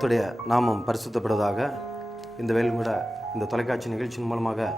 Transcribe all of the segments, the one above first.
கர்த்தருடைய நாமம் பரிசுத்தப்படுவதாக இந்த வேலும் கூட இந்த தொலைக்காட்சி நிகழ்ச்சியின் மூலமாக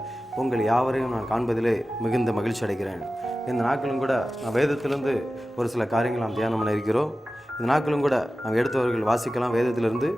உங்கள் யாவரையும் நான் காண்பதிலே மிகுந்த மகிழ்ச்சி அடைகிறேன். இந்த நாட்களும் கூட நான் வேதத்திலிருந்து ஒரு சில காரியங்கள் நாம் தியானம் பண்ண இருக்கிறோம். இந்த நாட்களும் கூட நாம் எடுத்தவர்கள் வாசிக்கலாம். வேதத்திலிருந்து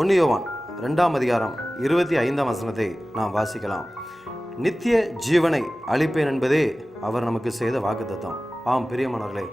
ஒன்று யோவான் ரெண்டாம் அதிகாரம் இருபத்தி ஐந்தாம் வசனத்தை நாம் வாசிக்கலாம். நித்திய ஜீவனை அளிப்பேன் என்பதே அவர் நமக்கு செய்த வாக்குத்தத்தம். ஆம் பிரியமானவர்களே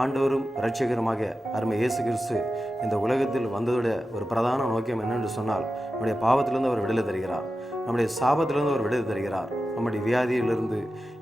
ஆண்டவரும் இரட்சகருமாக அருமை இயேசு கிறிஸ்து இந்த உலகத்தில் வந்ததுடைய ஒரு பிரதான நோக்கம் என்னென்று சொன்னால் நம்முடைய பாவத்திலிருந்து அவர் விடுதலை தருகிறார். நம்முடைய சாபத்திலிருந்து அவர் விடுதலை தருகிறார். நம்முடைய வியாதியிலிருந்து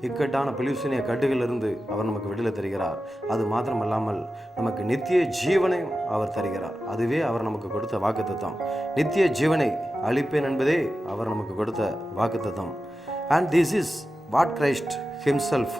இக்கட்டான பிலிசினிய கட்டுகளிலிருந்து அவர் நமக்கு விடுதலை தருகிறார். அது மாத்திரமல்லாமல் நமக்கு நித்திய ஜீவனையும் அவர் தருகிறார். அதுவே அவர் நமக்கு கொடுத்த வாக்குத்தத்தம். நித்திய ஜீவனை அளிப்பேன் என்பதே அவர் நமக்கு கொடுத்த வாக்குத்தத்தம். And this is what Christ himself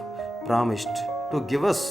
promised to give us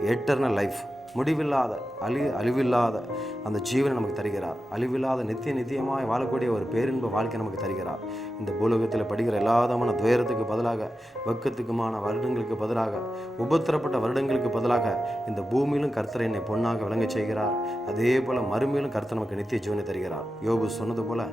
eternal life முடிவில்லாத அழி அழிவில்லாத அந்த ஜீவனை நமக்கு தருகிறார். அழிவில்லாத நித்திய நித்தியமாய் வாழக்கூடிய ஒரு பேரின்ப வாழ்க்கை நமக்கு தருகிறார். இந்த பூலோகத்தில் படிக்கிற எல்லாதமான துயரத்துக்கு பதிலாக வெக்கத்துக்குமான வருடங்களுக்கு பதிலாக உபத்திரப்பட்ட வருடங்களுக்கு பதிலாக இந்த பூமியிலும் கர்த்தர் என்னை பொண்ணாக விளங்கச் செய்கிறார். அதே போல் மறுமையிலும் கர்த்தர் நமக்கு நித்திய ஜீவனை தருகிறார். யோபு சொன்னது போல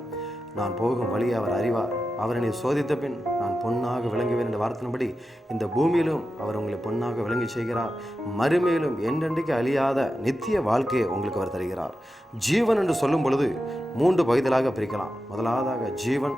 நான் போகும் வழியை அவர் அறிவார். அவர் என்னை சோதித்த பின் பொன்னாக விளங்குவேன் என்ற வார்த்தையின்படி இந்த பூமியிலும் அவர் உங்களை பொன்னாக விளங்கி செய்கிறார். மறுமையிலும் என்றென்றைக்கு அழியாத நித்திய வாழ்க்கையை உங்களுக்கு அவர் தருகிறார். ஜீவன் என்று சொல்லும் பொழுது மூன்று பகுதிகளாக பிரிக்கலாம். முதலாவதாக ஜீவன்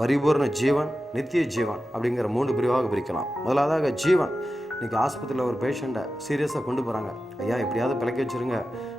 பரிபூர்ண ஜீவன் நித்திய ஜீவன் அப்படிங்கிற மூன்று பிரிவாக பிரிக்கலாம். முதலாவதாக ஜீவன். இன்றைக்கி ஆஸ்பத்திரியில் ஒரு பேஷண்ட்டை சீரியஸாக கொண்டு போகிறாங்க ஐயா எப்படியாவது பிழைக்க வச்சிருங்க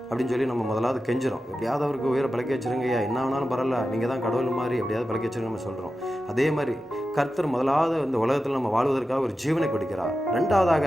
அப்படின்னு சொல்லி நம்ம முதலாவது கெஞ்சிரும் எப்படியாவது அவருக்கு உயிரை பிழைக்க வச்சிருங்க ஐயா என்ன வேணாலும் பரவாயில்ல நீங்கள் தான் கடவுள் மாதிரி எப்படியாவது பிழைக்க வச்சுருங்க நம்ம சொல்கிறோம் அதே மாதிரி கர்த்தர் முதலாவது இந்த உலகத்தில் நம்ம வாழ்வதற்காக ஒரு ஜீவனை கொடுக்கிறார். ரெண்டாவதாக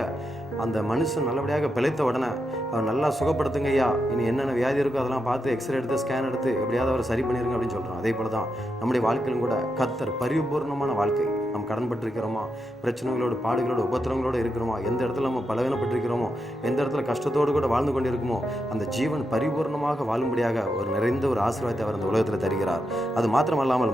அந்த மனுஷன் நல்லபடியாக பிழைத்த உடனே அவர் நல்லா சுகப்படுத்துங்க ஐயா. இனி என்னென்ன வியாதி இருக்கோ அதெல்லாம் பார்த்து எக்ஸ்ரே எடுத்து ஸ்கேன் எடுத்து எப்படியாவது அவர் சரி பண்ணிருங்க அப்படின்னு சொல்கிறோம் அதே போல தான் நம்முடைய வாழ்க்கையிலும் கூட கத்தர் பரிபூர்ணமான வாழ்க்கை. நம்ம கடன்பட்டிருக்கிறோமா பிரச்சனைகளோடு பாடுகளோடு உபத்திரங்களோடு இருக்கிறோமா? எந்த இடத்துல நம்ம பலவீனப்பட்டிருக்கிறோமோ? எந்த இடத்துல கஷ்டத்தோடு கூட வாழ்ந்து கொண்டிருக்குமோ? அந்த ஜீவன் பரிபூர்ணமாக வாழும்படியாக ஒரு நிறைந்த ஒரு ஆசீர்வாதத்தை அவர் இந்த உலகத்தில் தருகிறார். அது மாத்திரமல்லாமல்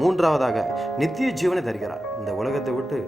மூன்றாவதாக நித்திய ஜீவனை தருகிறார். இந்த உலகத்தை விட்டு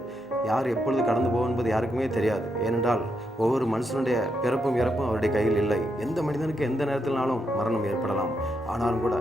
யார் எப்பொழுது கடந்து போகும் என்பது யாருக்குமே தெரியாது. ஏனென்றால் ஒவ்வொரு மனுஷனுடைய பிறப்பும் இறப்பும் அவருடைய கையில் இல்லை. எந்த மனிதனுக்கு எந்த நேரத்தினாலும் மரணம் ஏற்படலாம். ஆனாலும் கூட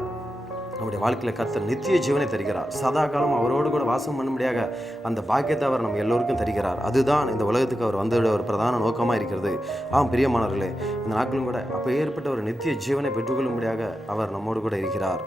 நம்முடைய வாழ்க்கையில் கர்த்தர் நித்திய ஜீவனை தருகிறார். சதா காலம் அவரோடு கூட வாசம் பண்ணும்படியாக அந்த பாக்கியத்தை அவர் நம்ம எல்லோருக்கும் தருகிறார். அதுதான் இந்த உலகத்துக்கு அவர் வந்தோட ஒரு பிரதான நோக்கமாக இருக்கிறது. ஆம் பிரியமானவர்களே இந்த நாட்களும் கூட அப்போ ஏற்பட்ட ஒரு நித்திய ஜீவனை பெற்றுக்கொள்ளும்படியாக அவர் நம்மோடு கூட இருக்கிறார்.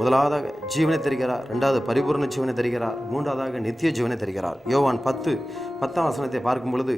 முதலாவதாக ஜீவனை தருகிறார் ரெண்டாவது பரிபூர்ண ஜீவனை தருகிறார் மூன்றாவதாக நித்திய ஜீவனை தருகிறார். யோவான் பத்து பத்தாம் வசனத்தை பார்க்கும் பொழுது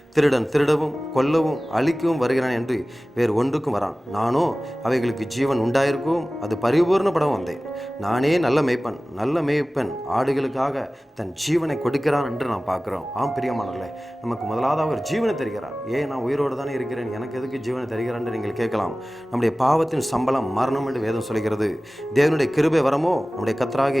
திருடன் திருடவும் கொல்லவும் அழிக்கவும் வருகிறான் என்று வேறு ஒன்றுக்கும் வரான். நானோ அவைகளுக்கு ஜீவன் உண்டாயிருக்கும் அது பரிபூர்ணப்படம் வந்தேன். நானே நல்ல மேய்ப்பன் நல்ல மேய்ப்பன் ஆடுகளுக்காக தன் ஜீவனை கொடுக்கிறான் என்று நாம் பார்க்குறோம். ஆம் பிரியமானவர்களே நமக்கு முதலாவது அவர் ஜீவனை தருகிறார். ஏன் நான் உயிரோடு தானே இருக்கிறேன்? எனக்கு எதுக்கு ஜீவனை தருகிறான் என்று நீங்கள் கேட்கலாம். நம்முடைய பாவத்தின் சம்பளம் மரணம் என்று வேதம் சொல்கிறது தேவனுடைய கிருபை வரமோ நம்முடைய கத்தராக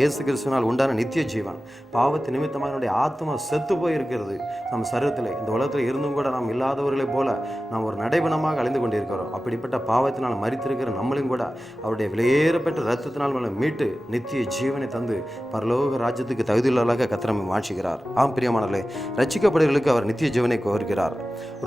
இயேசு கிறிஸ்துனால் உண்டான நித்திய ஜீவன். பாவத்தின் நிமித்தமாக என்னுடைய ஆத்மா செத்து போய் இருக்கிறது நம்ம சரீரத்தில் இந்த உலகத்தில் இருந்தும் கூட நாம் இல்லாதவர்களைப் போல நாம் ஒரு நடைபணமாக அழிந்து கொண்டிருக்கிறோம். அப்படிப்பட்ட பாவத்தினால் மறித்திருக்கிற நம்மளையும் கூட அவருடைய விலையேறப்பட்ட ரத்தத்தினால் மேலே மீட்டு நித்திய ஜீவனை தந்து பரலோக ராஜ்யத்துக்கு தகுதியுள்ளவர்களாக கத்திரமை மாற்றுகிறார். ஆம் பிரியமானவர்களே ரட்சிக்கப்படுகளுக்கு அவர் நித்திய ஜீவனை கோருகிறார்.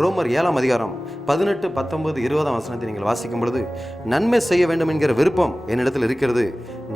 ரோமர் ஏழாம் அதிகாரம் பதினெட்டு பத்தொன்பது இருபதாம் வசனத்தை நீங்கள் வாசிக்கும் பொழுது நன்மை செய்ய வேண்டும் என்கிற விருப்பம் என்னிடத்தில் இருக்கிறது.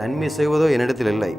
நன்மை செய்வதோ என்னிடத்தில் இல்லை.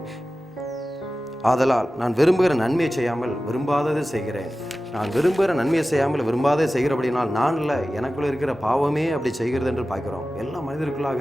ஆதலால் நான் விரும்புகிற நன்மையை செய்யாமல் விரும்பாததை செய்கிறேன். நான் விரும்புகிற நன்மையை செய்யாமல் விரும்பாதே செய்கிறபடினால் நான் இல்லை எனக்குள்ள இருக்கிற பாவமே அப்படி செய்கிறது என்று பார்க்கிறோம். எல்லா மனிதர்களாக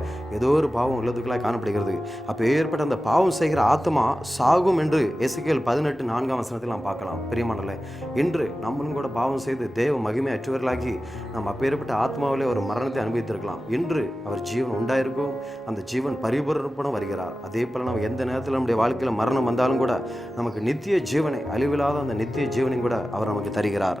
ஏதோ ஒரு பாவம் உள்ளதுக்குள்ளாக காணப்படுகிறது. அப்போ ஏற்பட்ட அந்த பாவம் செய்கிற ஆத்மா சாகும் என்று எசுக்கேல் பதினெட்டு நான்காம் வசனத்தில் நாம் பார்க்கலாம். பிரியமானல இன்று நம்மளும் கூட பாவம் செய்து தேவ மகிமை அற்றவர்களாகி நாம் அப்பேற்பட்ட ஆத்மாவிலே ஒரு மரணத்தை அனுபவித்திருக்கலாம். இன்று அவர் ஜீவன் உண்டாயிருக்கும். அந்த ஜீவன் பரிபூரணப்படம் வருகிறார். அதே போல் நம்ம எந்த நேரத்தில் நம்முடைய வாழ்க்கையில் மரணம் வந்தாலும் கூட நமக்கு நித்திய ஜீவனை அழிவில்லாத அந்த நித்திய ஜீவனையும் கூட அவர் நமக்கு தருகிறார்.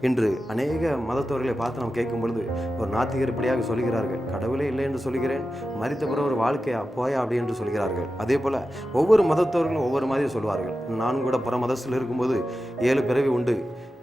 என்று அநேக மதத்தவர்களை பார்த்து நாம் கேட்கும் பொழுது ஒரு நாத்திகர் இப்படியாக சொல்கிறார்கள். கடவுளே இல்லை என்று சொல்கிறேன். மறித்த பிறகு ஒரு வாழ்க்கையா போயா அப்படி என்று சொல்கிறார்கள். அதே போல் ஒவ்வொரு மதத்தவர்களும் ஒவ்வொரு மாதிரி சொல்வார்கள். நான் கூட புற மதத்தில் இருக்கும்போது ஏழு பிறவி உண்டு.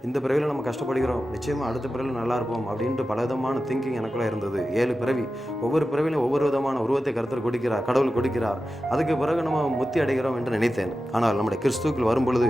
இந்த பிறவியில் நம்ம கஷ்டப்படுகிறோம். நிச்சயமாக அடுத்த பிறவியில் நல்லா இருப்போம் அப்படின்ட்டு பல விதமான திங்கிங் எனக்குள்ளே இருந்தது. ஏழு பிறவி. ஒவ்வொரு பிறவிலும் ஒவ்வொரு விதமான உருவத்தை கருத்தர் கொடுக்கிறார் கடவுள் கொடுக்கிறார். அதுக்கு பிறகு நம்ம முத்தி அடைகிறோம் என்று நினைத்தேன். ஆனால் நம்முடைய கிறிஸ்துக்கள் வரும்பொழுது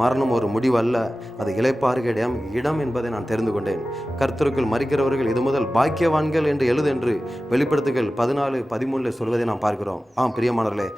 மரணம் ஒரு முடிவு அல்ல அது இளைப்பாறுதல் இடம் இடம் என்பதை நான் தெரிந்து கொண்டேன். கர்த்தருக்குள் மறிக்கிறவர்கள் இது முதல் பாக்கியவான்கள் என்று எழுது என்று வெளிப்படுத்துகள் பதினாலு பதிமூணில் சொல்வதை நாம் பார்க்கிறோம். ஆம் பிரியமானவர்களே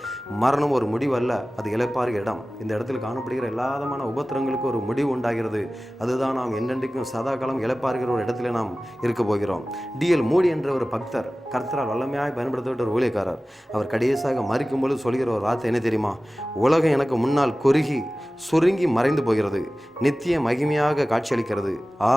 மரணம் ஒரு முடிவு அல்ல அது இளைப்பாறுக இடம். இந்த இடத்தில் காணப்படுகிற எல்லா விதமான உபத்திரங்களுக்கு ஒரு முடிவு உண்டாகிறது. அதுதான் நாம் என்றென்றைக்கும் சதா காலம் இழப்பார்கிற ஒரு இடத்துல நாம் இருக்க போகிறோம். டிஎல் மூடி என்ற ஒரு பக்தர் கர்த்தரால் வல்லமையாக பயன்படுத்தப்பட்ட ஒரு ஊழியக்காரர் அவர் கடைசியாக மறிக்கும் பொழுது சொல்கிற ஒரு வார்த்தை என்ன தெரியுமா? உலகம் எனக்கு முன்னால் குறுகி சுருங்கி மறைந்து போகிறது நித்திய மகிமையாக காட்சியளிக்கிறது. ஆ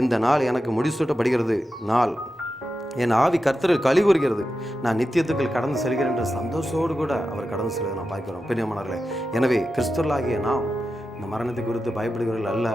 இந்த நாள் எனக்கு முடிசூட்டப்படுகிறது. நாள் என் ஆவி கர்த்தரில் கழி கூறுகிறது நான் நித்தியத்துக்குள் கடந்து செல்கிறேன் என்ற சந்தோஷத்தோடு கூட அவர் கடந்து செல்வதை நான் பார்க்கிறோம். பெரியமணர்களே எனவே கிறிஸ்தவர்களாகிய நாம் இந்த மரணத்தை குறித்து பயப்படுகிறவர்கள் அல்ல.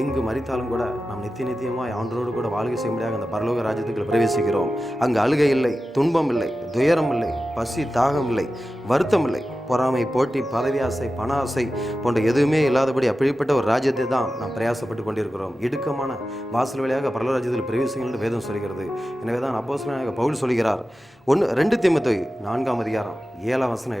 எங்கு மறித்தாலும் கூட நாம் நித்திய நித்தியமாக ஆண்டரோடு கூட வாழ்க்கை செய்ய முடியாத அந்த பரலோக ராஜ்யத்துக்குள் பிரவேசிக்கிறோம். அங்கு அழுகை இல்லை துன்பம் இல்லை துயரம் இல்லை பசி தாகம் இல்லை வருத்தம் இல்லை. பொறாமை போட்டி பதவி ஆசை பண ஆசை போன்ற எதுவுமே இல்லாதபடி அப்படிப்பட்ட ஒரு ராஜ்யத்தை தான் நாம் பிரயாசப்பட்டு கொண்டிருக்கிறோம். இடுக்கமான வாசல் வழியாக பரலராஜ்யத்தில் பிரவேசிங்கள் என்று வேதம் சொல்கிறது. எனவே தான் அப்போசனாக பவுல் சொல்கிறார். ஒன்று ரெண்டு தீமத்தை நான்காம் அதிகாரம் ஏழாம் வசனம்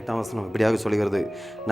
எட்டாம் வசனம் இப்படியாக சொல்கிறது.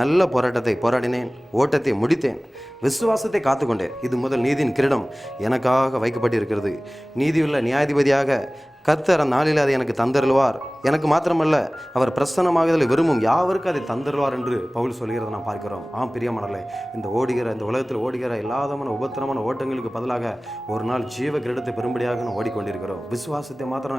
நல்ல போராட்டத்தை போராடினேன் ஓட்டத்தை முடித்தேன். விசுவாசத்தை காத்துக்கொண்டேன் இது முதல் நீதியின் கிரீடம் எனக்காக வைக்கப்பட்டிருக்கிறது. நீதியுள்ள நியாயாதிபதியாக கர்த்தர் அந்நாளில் அதை எனக்கு தந்தருள்வார். எனக்கு மாத்திரமல்ல அவர் பிரசன்னமாகுதலை விரும்பும் யாவருக்கும் அதை தந்தருள்வார் என்று பவுல் சொல்கிறத நாம் பார்க்கிறோம். ஆம் பிரியமானலே இந்த ஓடுகிற இந்த உலகத்தில் ஓடுகிற எல்லாதமான உபத்திரமான ஓட்டங்களுக்கு பதிலாக ஒரு நாள் ஜீவ கிரீடத்தை பெரும்படியாக நான் ஓடிக்கொண்டிருக்கிறோம். விசுவாசத்தை மாத்திரம்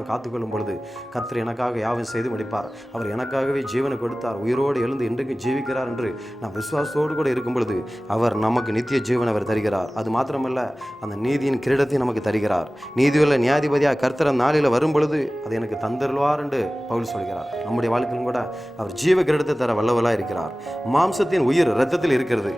நான் காத்துக்கொள்ளும் பொழுது கர்த்தர் எனக்காக யாவும் செய்து முடிப்பார். அவர் எனக்காகவே ஜீவனை கொடுத்தார். உயிரோடு எழுந்து இன்றைக்கும் ஜீவிக்கிறார் என்று நான் விசுவாசத்தோடு கூட இருக்கும் பொழுது அவர் நமக்கு நித்திய ஜீவன் அவர் தருகிறார். அது மாத்திரமல்ல அந்த நீதியின் கிரீடத்தை நமக்கு தருகிறார். நீதியுள்ள நியாயாதிபதியாக கர்த்தர நாளில் வரும்பொழுது அது எனக்கு தந்தருவார் என்று பவுல் சொல்கிறார். நம்முடைய வாழ்க்கையிலும் கூட அவர் ஜீவ கிரீடத்தை தர வல்லவலாக இருக்கிறார். மாம்சத்தின் உயிர் ரத்தத்தில் இருக்கிறது.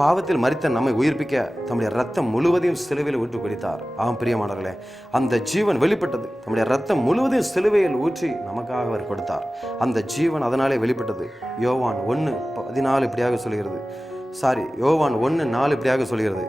பாவத்தில் மறித்த நம்மை உயிர்ப்பிக்க தம்முடைய ரத்தம் முழுவதையும் சிலுவையில் ஊற்றி குடித்தார். ஆம் பிரியமானவர்களே அந்த ஜீவன் வெளிப்பட்டது. தம்முடைய ரத்தம் முழுவதையும் சிலுவையில் ஊற்றி நமக்காக அவர் கொடுத்தார். அந்த ஜீவன் அதனாலே வெளிப்பட்டது. யோவான் ஒன்று பதினாலு இப்படியாக சொல்கிறது. சாரி யோவான் ஒன்று நாலு இப்படியாக சொல்கிறது.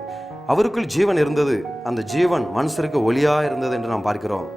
அவருக்குள் ஜீவன் இருந்தது. அந்த ஜீவன் மனுஷருக்கு ஒளியாக இருந்தது என்று நாம் பார்க்கிறோம்.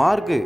மார்க்கு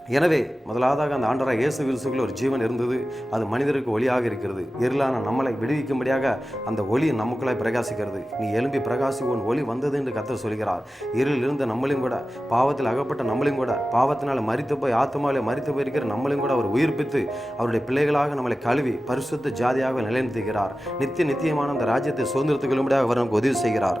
எனவே முதலாவதாக அந்த ஆண்டராக இயேசு கிறிஸ்துக்குள்ள ஒரு ஜீவன் இருந்தது. அது மனிதருக்கு ஒளியாக இருக்கிறது. இருளான நம்மளை விடுவிக்கும்படியாக அந்த ஒளி நமக்குள்ளாய் பிரகாசிக்கிறது. நீ எழும்பி பிரகாசி உன் ஒளி வந்தது என்று கத்தர் சொல்கிறார். இருளில் இருந்த நம்மளையும் கூட பாவத்தில் அகப்பட்ட நம்மளையும் கூட பாவத்தினால் மறித்து போய் ஆத்மாவிலே மறித்து போயிருக்கிற நம்மளையும் கூட அவர் உயிர்ப்பித்து அவருடைய பிள்ளைகளாக நம்மளை கழுவி பரிசுத்த ஜாதியாக நிலைநிறுத்துகிறார். நித்திய நித்தியமான அந்த ராஜ்யத்தை சுதந்திரத்துக் கொள்ளும்படியாக அவர் நமக்கு உதவி செய்கிறார்.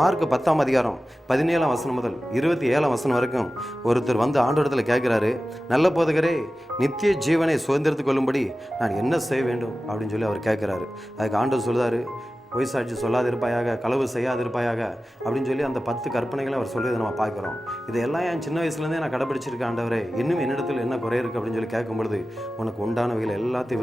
மார்க் பத்தாம் அதிகாரம் பதினேழாம் வசனம் முதல் இருபத்தி ஏழாம் வசனம் வரைக்கும் ஒருத்தர் வந்து ஆண்டோடத்தில் கேட்குறாரு நல்ல போதகரே நித்திய ஜீவனை சுதந்திரத்துக் கொள்ளும்படி நான் என்ன செய்ய வேண்டும்? அப்படின்னு சொல்லி அவர் கேட்குறாரு. அதுக்கு ஆண்டவர் சொல்றாரு பொய் சாட்சி சொல்லாதிருப்பாயாக களவு செய்யாதிருப்பாயாக அப்படின்னு சொல்லி அந்த பத்து கற்பனைகளை அவர் சொல்கிறத நம்ம பார்க்குறோம். இதெல்லாம் என் சின்ன வயசுலேருந்தே நான் கடைப்பிடிச்சிருக்கேன் ஆண்டவரே. இன்னும் என்னிடத்தில் என்ன குறை இருக்குது அப்படின்னு சொல்லி கேட்கும் பொழுது உனக்கு உண்டானவைகளை எல்லாத்தையும்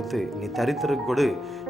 விற்று நீ தரித்திர கொடு.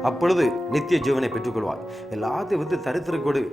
அப்பொழுது நித்திய ஜீவனை பெற்றுக்கொள்வாய். எல்லாத்தையும் விற்று தரித்திர கொடு.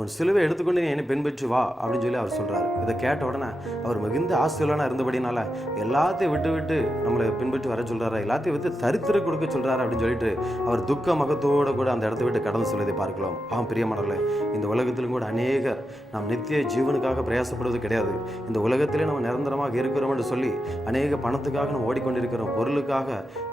உன் சிலுவை எடுத்துக்கொண்டு நீ என்னை பின்பற்றி வா அப்படின்னு சொல்லி அவர் சொல்கிறார் இதை கேட்ட உடனே அவர் மிகுந்த ஆசிரியலான இருந்தபடினால எல்லாத்தையும் விட்டு விட்டு நம்மளை பின்பற்றி வர சொல்கிறாரா எல்லாத்தையும் விற்று தரித்திர கொடுக்க சொல்கிறாரு அப்படின்னு சொல்லிட்டு அவர் துக்க மகத்தோடு கூட அந்த இடத்த விட்டு கடந்து சொல்லுது பார்க்கலாம். ஆம் பிரியமானவர்களே இந்த உலகத்திலும் கூட அநேகர் நாம் நித்திய ஜீவனுக்காக பிரயாசப்படுவது கிடையாது. இந்த உலகத்திலே நம்ம நிரந்தரமாக இருக்கிறோம் என்று சொல்லி அநேக பணத்துக்காக நம்ம ஓடிக்கொண்டிருக்கிறோம். பொருளுக்காக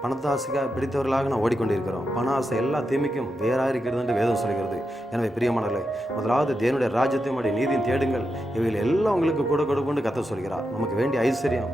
பணத்தாசைக்காக பிடித்தவர்களாக நாம் ஓடிக்கொண்டிருக்கிறோம். பண ஆசை எல்லா தீமைக்கும் வேறாக இருக்கிறது என்று வேதம் சொல்கிறது. எனவே பிரியமானவர்களே முதலாவது தேவனுடைய ராஜ்யத்தையும் நீதியும் தேடுங்கள். இவைகள் எல்லாம் உங்களுக்கு கூட கொடுக்கொண்டு கத்த சொல்கிறார். நமக்கு வேண்டிய ஐஸ்வர்யம்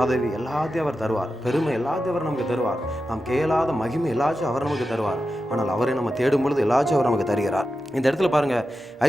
பதவி எல்லாத்தையும் அவர் தருவார். பெருமை எல்லாத்தையும் அவர் நமக்கு தருவார். நாம் கேளாத மகிமை எல்லாச்சும் அவர் நமக்கு தருவார். ஆனால் அவரை நம்ம தேடும் பொழுது எல்லாச்சும் அவர் நமக்கு தருகிறார். இந்த இடத்துல பாருங்க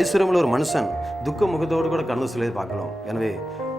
ஐஸ்வர்யமுள்ள ஒரு மனுஷன் துக்க முகத்தோடு கூட கடந்து சொல்லி பார்க்கலாம். எனவே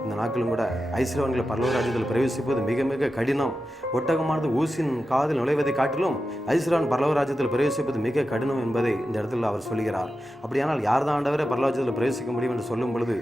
இந்த நாட்களும் கூட ஐஸ்வர்யவன்களை பரலவராஜ்யத்தில் பிரவேசிப்பது மிக மிக கடினம். ஒட்டகமானது ஊசின் காதில் நுழைவதை காட்டிலும் ஐஸ்வர்யன் பரலவராஜ்யத்தில் பிரவேசிப்பது மிக கடினம் என்பதை இந்த இடத்துல அவர் சொல்கிறார். அப்படியானால் யார் தான் ஆண்டவரே பரலவராஜ்யத்தில் பிரவேசிக்க முடியும் என்று சொல்லும் பொழுது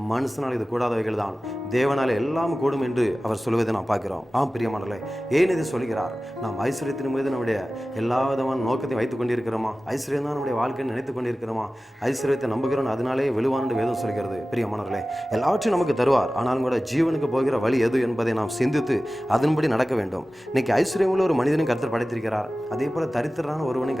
மனுஷனால் இது கூடாதவைகள் தான். தேவனால் எல்லாம் கூடும் என்று அவர் சொல்லுவதை நாம் பார்க்கிறோம். ஆம் பிரியமானலை ஏன் இது சொல்கிறார்? நாம் ஐஸ்வர்யத்தின் மீது நம்முடைய எல்லா விதமான நோக்கத்தையும் வைத்துக் கொண்டிருக்கிறோமா? ஐஸ்வர்யம் தான் நம்முடைய வாழ்க்கையை நினைத்துக் கொண்டிருக்கிறோமா? ஐஸ்வர்யத்தை நம்புகிறோம் அதனாலே வெளுவான் என்று வேதம் சொல்கிறது. பிரியமானவர்களே எல்லாவற்றையும் நமக்கு தருவார். ஆனாலும் கூட ஜீவனுக்கு போகிற வழி எது என்பதை நாம் சிந்தித்து அதன்படி நடக்க வேண்டும். இன்னைக்கு ஐஸ்வர்யமுள்ள ஒரு மனிதனையும் கருத்தர் படைத்திருக்கிறார். அதே போல தரித்திரான ஒருவனையும்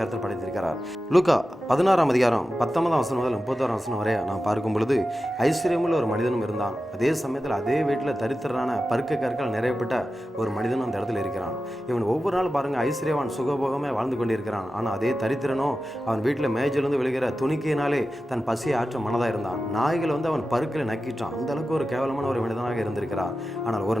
கருத்தர் படைத்திருக்கிறார். லூக்கா பதினாறாம் அதிகாரம் பத்தொன்பதாம் வசனம் முதல் முப்பத்தோராம் வசனம் வரை நான் பார்க்கும் பொழுது ஐஸ்வர்யமுள்ள ஒரு மனிதனும் இருந்தான். அதே சமயத்தில் அதே வீட்டில் தரித்திரரான பருக்க கற்கள் நிறையப்பட்ட ஒரு மனிதனும் அந்த இடத்துல இருக்கிறான். இவன் ஒவ்வொரு நாள் பாருங்கள் ஐஸ்வர்யவான் சுகபோகமே வாழ்ந்து கொண்டிருக்கிறான். ஆனால் அதே தரித்திரனோ அவன் வீட்டில் மேஜிலிருந்து விழுகிற துணிக்கையினாலே தன் பசியை ஆற்ற மனதாக இருந்தான். நாய்களை வந்து அவன் பருக்கில் நக்கிட்டான். அந்த அளவுக்கு ஒரு கேவலமான ஒரு மனிதனாக இருந்திருக்கிறார். ஆனால் ஒரு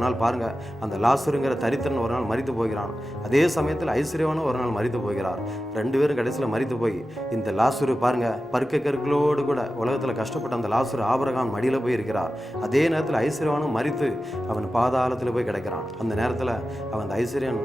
நாள் பாருங்கள் அந்த லாசுருங்கிற தரித்திரன் ஒரு நாள் மறித்து போகிறான். அதே சமயத்தில் ஐஸ்வர்யவானும் ஒரு நாள் மறித்து போகிறார். ரெண்டு பேரும் கடைசியில் மறித்து போய் இந்த லாசுரு பாருங்க பருக்க கற்களோடு கூட உலகத்தில் கஷ்டப்பட்ட அந்த லாசுரு ஆபரகாம் மடியில் போய் இருக்கிறார் அதே நேரத்தில் ஐஸ்வர்யவானும் மறித்து அவன் பாதாளத்தில் போய் கிடைக்கிறான். அந்த நேரத்தில் அவன் அந்த ஐஸ்வர்யன்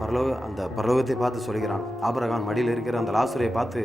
பரலோக அந்த பரலோகத்தை பார்த்து சொல்கிறான். ஆபரகாம் மடியில் இருக்கிற அந்த லாசுரை பார்த்து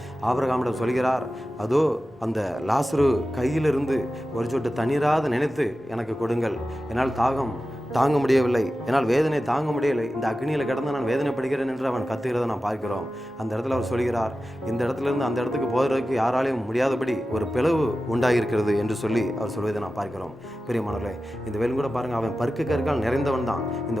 ஆபரகாமிடம் சொல்கிறார் அதோ அந்த லாசுரு கையிலிருந்து ஒரு சொட்டு தண்ணீராத நினைத்து எனக்கு கொடுங்கள். என்னால் தாகம் தாங்க முடியவில்லை. என்னால் வேதனை தாங்க முடியவில்லை. இந்த அக்னியில் கிடந்து நான் வேதனைப்படுகிறேன் என்று அவன் கத்துகிறதை நான் பார்க்கிறோம். அந்த இடத்துல அவர் சொல்கிறார் இந்த இடத்துல இருந்து அந்த இடத்துக்கு போகிறதுக்கு யாராலையும் முடியாதபடி ஒரு பிளவு உண்டாகியிருக்கிறது என்று சொல்லி அவர் சொல்வதை நான் பார்க்கிறோம். பிரியமானவர்களே இந்த வேலும் கூட பாருங்கள் அவன் பருக்கு கற்கால் நிறைந்தவன் தான். இந்த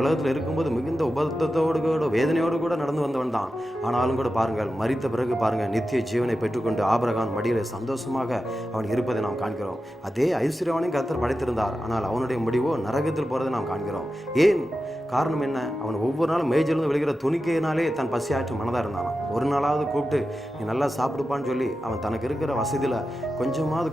உலகத்தில் இருக்கும்போது மிகுந்த உபத்தத்தோடு கூட வேதனையோடு கூட நடந்து வந்தவன் தான். ஆனாலும் கூட பாருங்கள் மறித்த பிறகு பாருங்கள் நித்திய ஜீவனை பெற்றுக்கொண்டு ஆபரகான் மடியில் சந்தோஷமாக அவன் இருப்பதை நாம் காண்கிறோம். அதே ஐஸ்வர்யவனையும் கத்தர் படைத்திருந்தார். ஆனால் அவனுடைய முடிவோ நரகத்தில் போகிறதை நாம் காண்கிறோம். ஏன்? காரணம் என்ன? அவன் ஒவ்வொரு நாளும் மேஜர்லேருந்து விழுகிற துணிக்கையினாலே தன் பசியாற்றும் மனதாக இருந்தான் ஒரு நாளாவது கூப்பிட்டு நீ நல்லா சாப்பிடுப்பான்னு சொல்லி அவன் தனக்கு இருக்கிற வசதியில் கொஞ்சமாவது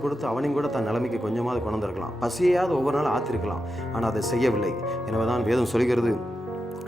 கொடுத்து அவனையும் கூட தன் நிலைமைக்கு கொஞ்சமாவது கொண்டு வந்திருக்கலாம். பசியாவது ஒவ்வொரு நாளும் ஆத்திருக்கலாம். ஆனால் அதை செய்யவில்லை. எனவே தான் வேதம் சொல்கிறது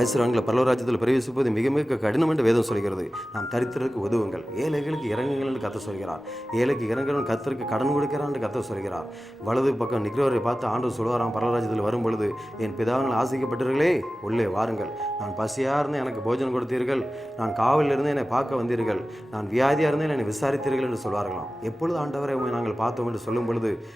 ஐஸ்வரங்களை பல்லவராஜ்யத்தில் பிரவேசிப்பது மிக மிக கடினம் என்று வேதம் சொல்கிறது. நாம் தரித்திரருக்கு உதவுங்கள். ஏழைகளுக்கு இறங்குங்கள் என்று கத்த சொல்கிறார். ஏழைக்கு இறங்குறவன் கத்தருக்கு கடன் கொடுக்கிறான் என்று கத்த சொல்கிறார். வலது பக்கம் நிற்கிறவரை பார்த்து ஆண்டு சொல்வாராம் பல்லவராஜ்யத்தில் வரும் பொழுது என் பிதாவினால் ஆசைக்கப்பட்டீர்களே உள்ளே வாருங்கள். நான் பசியாக இருந்து எனக்கு போஜனம் கொடுத்தீர்கள். நான் காவலில் இருந்து என்னை பார்க்க வந்தீர்கள். நான் வியாதியாக இருந்து என்னை விசாரித்தீர்கள் என்று சொல்வார்களாம். எப்பொழுது ஆண்டவரை நாங்கள் பார்த்தோம் என்று சொல்லும் பொழுது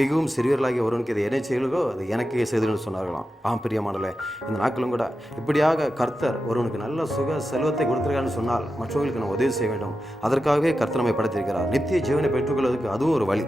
மிகவும் சிறியவர்களாகிய ஒருவனுக்கு இதை என்ன செய்யலுகோ அது எனக்கே செய்துன்னு சொன்னார்களாம். ஆம் பிரியமானல இந்த நாட்களும் கூட இப்படி இப்படியாக கர்த்தர் ஒருவனுக்கு நல்ல சுக செல்வத்தை கொடுத்துருக்கான்னு சொன்னால் மற்றவர்களுக்கு நான் உதவி செய்ய வேண்டும். அதற்காகவே கர்த்தர் நம்மை படைத்திருக்கிறார். நித்திய ஜீவனை பெற்றுக்கொள்வதற்கு அதுவும் ஒரு வழி.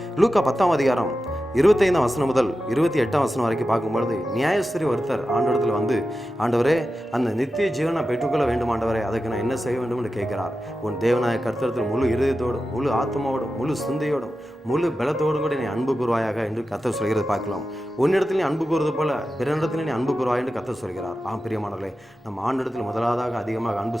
லூக்கா பத்தாம் அதிகாரம் இருபத்தைந்தாம் வசனம் முதல் இருபத்தி எட்டாம் வசனம் வரைக்கும் பார்க்கும்பொழுது நியாயஸ்திரி ஒருத்தர் ஆண்டவரத்தில் வந்து ஆண்டவரே அந்த நித்திய ஜீவனை பெற்றுக்கொள்ள வேண்டும் ஆண்டவரே அதுக்கு நான் என்ன செய்ய வேண்டும்? என்று கேட்கிறார். உன் தேவநாய கர்த்தரத்தில் முழு இருதயத்தோடும் முழு ஆத்மாவோடும் முழு சிந்தையோடும் முழு பலத்தோடும் கூட நீ அன்பு கூறுவாயாக என்று கத்தர் சொல்கிறது பார்க்கலாம். உன்னிடத்தில் நீ அன்பு கூறுவது போல பிறனிடத்தில் நீ அன்பு கூறுவாய் என்று கத்தர் சொல்கிறார். ஆம் பிரியமானவர்களே நம்ம ஆண்டிடத்தில் முதலாவதாக அதிகமாக அன்பு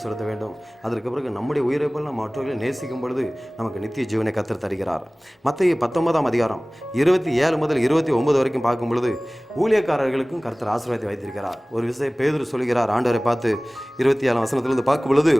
செலுத்த வேண்டும். அதற்கு பிறகு நம்முடைய உயிரை போல் நம்ம மற்றவர்களை நேசிக்கும் பொழுது நமக்கு நித்திய ஜீவனை கத்தர் தருகிறார். மற்ற பத்தொன்பது பத்தொன்பதாம் அதிகாரம் இருபத்தி ஏழு முதல் இருபத்தி ஒன்பது வரைக்கும் பார்க்கும் பொழுது ஊழியக்காரர்களுக்கும் கருத்தர் ஆசீர்வாதத்தை வைத்திருக்கிறார். ஒரு விஷயம் பேதர் சொல்கிறார் ஆண்டவரை பார்த்து இருபத்தி ஏழாம் வசனத்திலிருந்து பார்க்கும் பொழுது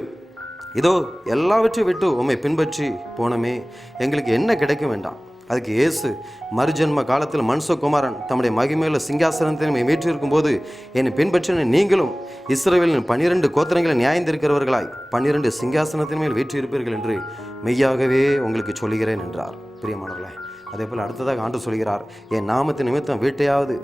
இதோ எல்லாவற்றையும் விட்டு உம்மை பின்பற்றி போனமே எங்களுக்கு என்ன கிடைக்க வேண்டாம் அதுக்கு இயேசு மறுஜென்ம காலத்தில் மனுஷகுமாரன் தம்முடைய மகிமையில் சிங்காசனத்தை வீற்றிருக்கும் போது என்னை பின்பற்றின நீங்களும் இஸ்ரேலின் பன்னிரண்டு கோத்திரங்களை நியாயந்திருக்கிறவர்களாய் பன்னிரண்டு சிங்காசனத்தின் மேல் வீற்றிருப்பீர்கள் என்று மெய்யாகவே உங்களுக்கு சொல்லுகிறேன் என்றார். பிரியமானவர்களே அதே போல் அடுத்ததாக ஆண்டு சொல்கிறார் என் நாமத்தின் நிமித்தம் வீட்டையாவது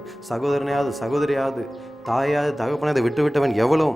சகோதரனையாவது சகோதரியாவது தாயாவது தகப்பனை விட்டு விட்டவன் எவ்வளோ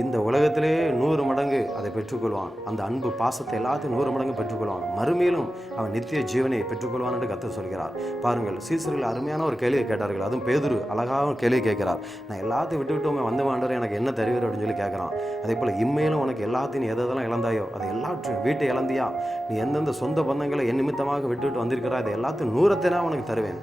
இந்த உலகத்திலே நூறு மடங்கு அதை பெற்றுக்கொள்வான். அந்த அன்பு பாசத்தை எல்லாத்தையும் நூறு மடங்கு பெற்றுக்கொள்வான். மறுமையிலும் அவன் நித்திய ஜீவனை பெற்றுக்கொள்வான் என்று கத்த சொல்கிறார். பாருங்கள் சீசர்கள் அருமையான ஒரு கேள்வியை கேட்டார்கள். அதுவும் பேதுரு அழகாக ஒரு கேள்வி கேட்கிறார். நான் எல்லாத்தையும் விட்டு விட்டு உண்மை வந்த எனக்கு என்ன தருவார் அப்படின்னு சொல்லி கேட்குறான். அதே போல் இம்மையிலும் உனக்கு எல்லாத்தையும் நீ எதெல்லாம் இழந்தாயோ அது எல்லாற்றையும் வீட்டை இழந்தியா? நீ எந்தெந்த சொந்த பந்தங்களை என் நிமித்தமாக விட்டு விட்டு வந்திருக்கிறா? அதை எல்லாத்தையும் நூறத்தை நான் உனக்கு தருவேன்.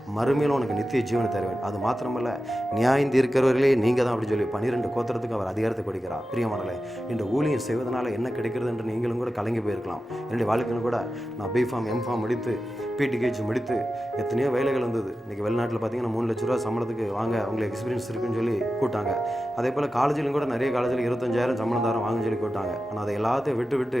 மறுமையிலும் உனக்கு நித்திய ஜீவனை தருவேன். அது மாத்திரமல்ல நியாயந்தி இருக்கிறவர்களே நீங்கள் தான் அப்படி சொல்லி பன்னிரெண்டு கோத்திரத்துக்கு அவர் அதிகாரத்தை கொடுக்கிறார். பிரியமானலே இந்த ஊழியம் செய்வதனால என்ன கிடைக்கிறது என்று நீங்களும் கூட கலங்கி போயிருக்கலாம். என்னுடைய வாழ்க்கையில் கூட நான் பிஃபார்ம் எம்ஃபார்ம் முடித்து பிடிகேஜ் முடித்து எத்தனையோ வேலைகள் இருந்தது. இன்றைக்கி வெளிநாட்டில் பார்த்தீங்கன்னா மூணு லட்ச ரூபா சம்பளத்துக்கு வாங்க அவங்களுக்கு எக்ஸ்பீரியன்ஸ் இருக்குன்னு சொல்லி கூட்டாங்க அதே போல் காலேஜிலும் கூட நிறைய காலேஜில் இருபத்தஞ்சாயிரம் சம்பளம் தரம் வாங்கன்னு சொல்லி கூட்டாங்க ஆனால் அதை எல்லாத்தையும் விட்டு விட்டு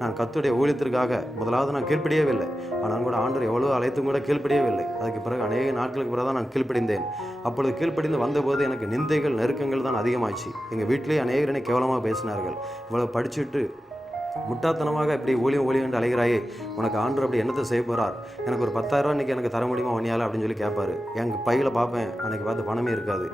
நான் கத்துடைய ஊழியத்திற்காக முதலாவது நான் கீழ்ப்படியவில்லை. ஆனால் கூட ஆண்டர் எவ்வளோ அழைத்தும் கூட கீழ்ப்படியவில்லை. அதுக்கு பிறகு அநேக நாட்களுக்கு பிறகு தான் நான் கீழ்ப்படிந்தேன். அப்பொழுது கீழ்ப்படிந்து வந்தபோது எனக்கு நிந்தைகள் நெருக்கங்கள் தான் அதிகமாச்சு. எங்கள் வீட்டிலேயே அநேகர் என்னை கேவலமாக பேசினார்கள். இவ்வளோ படிச்சுட்டு முட்டாத்தனமாக இப்படி ஊழியம் ஓலியம் என்று அலைகிறாயே உனக்கு ஆண்டர் அப்படி என்னத்தை செய்ய போகிறார் எனக்கு ஒரு பத்தாயிரரூவா இன்றைக்கி எனக்கு தர முடியுமா ஒன்னியால் அப்படின்னு சொல்லி கேட்பார் எங்கள் பையில் பார்ப்பேன் அன்றைக்கி பார்த்து பணமே இருக்காது.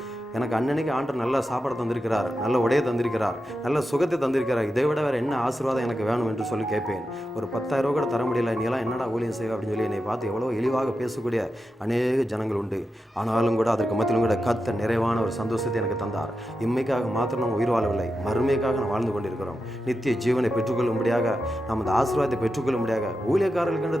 எனக்கு அன்னன்னைக்கு ஆண்டர் நல்ல சாப்பாடு தந்திருக்கிறார் நல்ல உடையை தந்திருக்கிறார் நல்ல சுகத்தை தந்திருக்கிறார். இதை விட வேறு என்ன ஆசீர்வாதம் எனக்கு வேணும் என்று சொல்லி கேட்பேன். ஒரு பத்தாயிரம் ரூபா கூட தர முடியல நீ எல்லாம் என்னடா ஊழியம் செய்வே அப்படின்னு சொல்லி என்னை பார்த்து எவ்வளோ இழிவாக பேசக்கூடிய அநேக ஜனங்கள் உண்டு. ஆனாலும் கூட அதற்கு மத்தியிலும் கூட கத்த நிறைவான ஒரு சந்தோஷத்தை எனக்கு தந்தார். இம்மைக்காக மாத்திரம் நம்ம உயிர் வாழவில்லை மறுமைக்காக நாம் வாழ்ந்து கொண்டிருக்கிறோம். நித்திய ஜீவனை பெற்றுக்கொள்ளும்படியாக நாம் அந்த ஆசீர்வாதத்தை பெற்றுக்கொள்ளும்படியாக ஊழியக்காரர்களுக்கென்று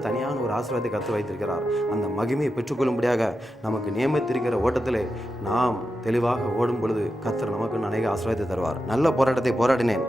தனியான ஒரு ஆசீர்வாதத்தை கத்து வைத்திருக்கிறார். அந்த மகிமையை பெற்றுக்கொள்ளும்படியாக நமக்கு நியமித்திருக்கிற ஓட்டத்திலே நாம் தெளிவாக ஓடும் பொழுது கத்தர் நமக்கு அநேக ஆசிரியத்தை தருவார். நல்ல போராட்டத்தை போராடினேன்.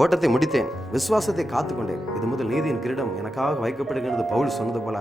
ஓட்டத்தை முடித்தேன். விசுவாசத்தை காத்துக்கொண்டேன். இது முதல் நீதியின் கிரீடம். எனக்காக வைக்கப்படுகிறது பவுல் சொன்னது போல.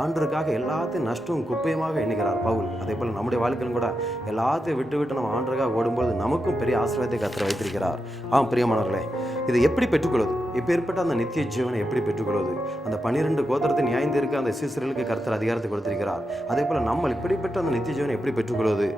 ஆண்டருக்காக எல்லாத்தையும் நஷ்டம் குப்பையுமாக எண்ணுகிறார் பவுல். அதே போல் நம்முடைய வாழ்க்கையிலும் கூட எல்லாத்தையும் விட்டு விட்டு நம்ம ஆண்டருக்காக ஓடும்போது நமக்கும் பெரிய ஆசீர்வாதத்தை கத்திர வைத்திருக்கிறார். ஆம் பிரியமானவர்களே இதை எப்படி பெற்றுக்கொள்வது? இப்போ ஏற்பட்ட அந்த நித்திய ஜீவனை எப்படி பெற்றுக்கொள்வது? அந்த பன்னிரெண்டு கோத்திரத்தை நியாய்ந்து இருக்க அந்த சீசர்களுக்கு கர்த்தர் அதிகாரத்தை கொடுத்திருக்கிறார். அதே போல் நம்ம இப்படிப்பட்ட அந்த நித்திய ஜீவனை எப்படி பெற்றுக்கொள்வது?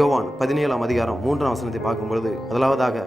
யோவான் பதினேழாம் அதிகாரம் மூன்றாம் வசனத்தை பார்க்கும்பொழுது முதலாவதாக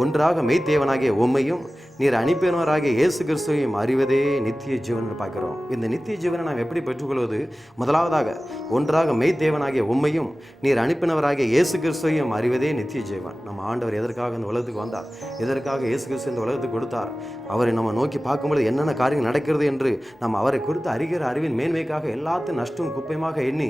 ஒன்றாக மெய்த்தேவனாகிய உம்மையும் நீர் அனுப்பினவராகிய இயேசு கிறிஸ்துவையும் அறிவதே நித்திய ஜீவன் பார்க்கிறோம். இந்த நித்திய ஜீவனை நாம் எப்படி பெற்றுக்கொள்வது? முதலாவதாக ஒன்றாக மெய்த்தேவனாகிய உம்மையும் நீர் அனுப்பினவராகிய இயேசு கிறிஸ்துவையும் அறிவதே நித்திய ஜீவன். நம்ம ஆண்டவர் எதற்காக இந்த உலகத்துக்கு வந்தார்? எதற்காக இயேசு கிறிஸ்து இந்த உலகத்துக்கு கொடுத்தார்? அவரை நம்ம நோக்கி பார்க்கும்போது என்னென்ன காரியங்கள் நடக்கிறது என்று நம்ம அவரை குறித்து அறிகிற அறிவின் மேன்மைக்காக எல்லாத்தையும் நஷ்டம் குப்பையுமாக எண்ணி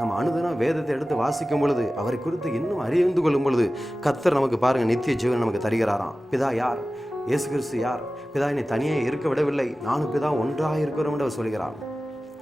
நம்ம அனுதினம் வேதத்தை எடுத்து வாசிக்கும் பொழுது அவரை குறித்து இன்னும் அறிந்து கொள்ளும் பொழுது கத்தர் நமக்கு பாருங்கள் நித்திய ஜீவன் நமக்கு தருகிறாராம் பிதா யார்? இயேசு கிறிஸ்து யார்? பிதா என்னை தனியே இருக்க விடவில்லை. நானும் பிதா ஒன்றாக இருக்கிறோம் என்று அவர்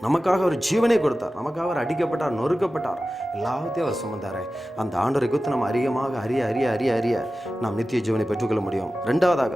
நமக்காக அவர் ஜீவனை கொடுத்தார். நமக்காக அவர் அடிக்கப்பட்டார் நொறுக்கப்பட்டார். எல்லாத்தையும் அவர் சுமந்தாரே. அந்த ஆண்டரை குறித்து நம்ம அதிகமாக அறிய அறிய அறிய அறிய நாம் நித்திய ஜீவனை பெற்றுக்கொள்ள முடியும். ரெண்டாவதாக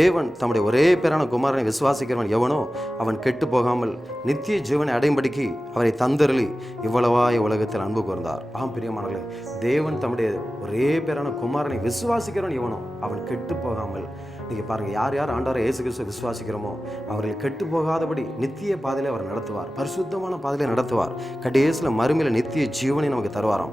தேவன் தம்முடைய ஒரே பேரான குமாரனை விசுவாசிக்கிறவன் எவனோ அவன் கெட்டு போகாமல் நித்திய ஜீவனை அடையும்படிக்கு அவரை தந்தருளி இவ்வளவாய் உலகத்தில் அன்பு கூர்ந்தார். ஆம் பிரியமானவர்களே தேவன் தம்முடைய ஒரே பேரான குமாரனை விசுவாசிக்கிறவன் எவனோ அவன் கெட்டு போகாமல் நீங்கள் பாருங்கள் யார் யார் ஆண்டவரை இயேசு கிறிஸ்து விசுவாசிக்கிறோமோ அவர்கள் கெட்டு போகாதபடி நித்திய பாதையிலே அவர் நடத்துவார். பரிசுத்தமான பாதையிலே நடத்துவார். கடைசியில் மறுமையில் நித்திய ஜீவனை நமக்கு தருவாராம்.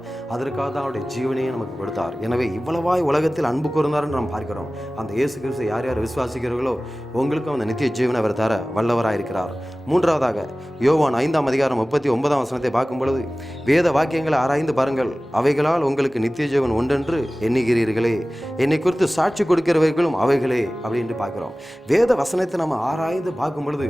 அதற்காக தான் அவருடைய ஜீவனையே நமக்கு கொடுத்தார். எனவே இவ்வளவாய் உலகத்தில் அன்பு கூர்ந்தார் என்று நாம் பார்க்கிறோம். அந்த இயேசு கிறிஸ்து யார் யார் விசுவாசிக்கிறீர்களோ உங்களுக்கும் அந்த நித்திய ஜீவனை அவர் தர வல்லவராக இருக்கிறார். மூன்றாவதாக யோவான் ஐந்தாம் அதிகாரம் முப்பத்தி ஒன்பதாம் வசனத்தை பார்க்கும் பொழுது வேத வாக்கியங்களை ஆராய்ந்து பாருங்கள். அவைகளால் உங்களுக்கு நித்திய ஜீவன் உண்டென்று எண்ணுகிறீர்களே. என்னை குறித்து சாட்சி கொடுக்கிறவர்களும் அவைகளே. அப்படின்ட்டு பார்க்குறோம். வேத வசனத்தை நம்ம ஆராய்ந்து பார்க்கும் பொழுது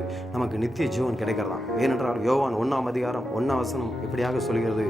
நமக்கு நித்திய ஜீவன் கிடைக்கிறதாம். ஏனென்றால் யோவான் ஒன்றாம் அதிகாரம் ஒன்றாம் வசனம் இப்படியாக சொல்கிறது?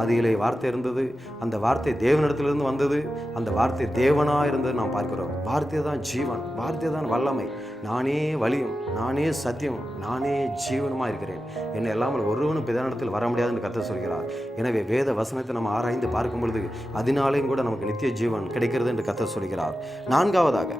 ஆதியிலே வார்த்தை இருந்தது அந்த வார்த்தை தேவனிடத்திலிருந்து வந்தது அந்த வார்த்தை தேவனா இருந்தது நாம் பார்க்கிறோம். வார்த்தை தான் ஜீவன் வார்த்தை தான் வல்லமை. நானே வலியும் நானே சத்தியம் நானே ஜீவனமாக இருக்கிறேன். என்னை இல்லாமல் ஒருவனும் பிதானிடத்தில் வர முடியாதுன்னு கத்த சொல்கிறார். எனவே வேத வசனத்தை நம்ம ஆராய்ந்து பார்க்கும் பொழுது அதனாலேயும் கூட நமக்கு நித்திய ஜீவன் கிடைக்கிறது என்று கத்த சொல்கிறார். நான்காவதாக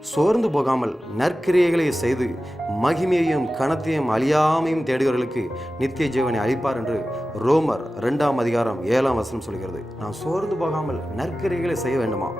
சோர்ந்து போகாமல் நற்கிரியைகளை செய்து மகிமையையும் கணத்தையும் அழியாமையும் தேடுகிறவர்களுக்கு நித்திய ஜீவனை அளிப்பார் என்று ரோமர் ரெண்டாம் அதிகாரம் ஏழாம் வசனம் சொல்கிறது. நாம் சோர்ந்து போகாமல் நற்கிரியைகளை செய்ய வேண்டுமா?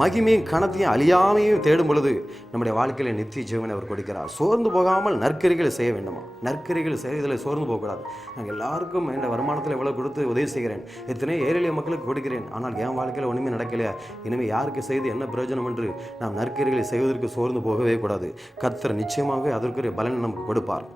மகிமையும் கணத்தையும் அழியாமையும் தேடும் பொழுது நம்முடைய வாழ்க்கையில் நித்திய ஜீவனை அவர் கொடுக்கிறார். சோர்ந்து போகாமல் நற்கரிகளை செய்ய வேண்டுமா? நற்கிரிகளை செய்வதில் சோர்ந்து போகக்கூடாது. நாங்கள் எல்லாருக்கும் என் வருமானத்தில் எவ்வளோ கொடுத்து உதவி செய்கிறேன். எத்தனை ஏழை மக்களுக்கு கொடுக்கிறேன். ஆனால் என் வாழ்க்கையில் ஒன்றுமே நடக்கலையா? இனிமேல் யாருக்கு செய்து என்ன பிரயோஜனம் என்று நாம் நற்கரிகளை செய்வதற்கு சோர்ந்து போகவே கூடாது. கர்த்தர் நிச்சயமாக அதற்குரிய பலன் நமக்கு கொடுப்பார்.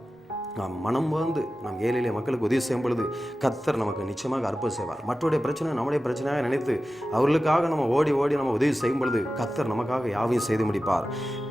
நாம் மனம் வந்து நாம் ஏழையிலே மக்களுக்கு உதவி செய்யும் பொழுது கத்தர் நமக்கு நிச்சயமாக அற்புதம் செய்வார். மற்றவருடைய பிரச்சனை நம்முடைய பிரச்சனையாக நினைத்து அவர்களுக்காக நம்ம ஓடி ஓடி நம்ம உதவி செய்யும் பொழுது கத்தர் நமக்காக யாவையும் செய்து முடிப்பார்.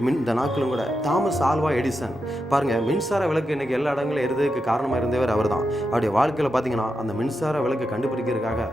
மின் இந்த நாட்களும் கூட தாமஸ் ஆல்வா எடிசன். பாருங்கள் மின்சார விளக்கு இன்றைக்கி எல்லா இடங்களும் எரிதலுக்கு காரணமாக இருந்தவர் அவர் தான் அவருடைய வாழ்க்கையில் பார்த்தீங்கன்னா அந்த மின்சார விளக்கு கண்டுபிடிக்கிறதுக்காக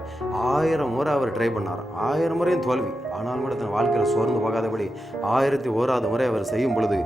ஆயிரம் முறை அவர் ட்ரை பண்ணார். ஆயிரம் முறையும் தோல்வி. ஆனாலும் கூட தன் வாழ்க்கையில் சோர்ந்து போகாதபடி ஆயிரத்தி ஓராது முறை அவர் செய்யும் பொழுது